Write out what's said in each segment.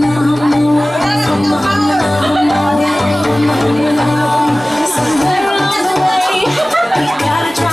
The way, we gotta.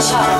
sunshine.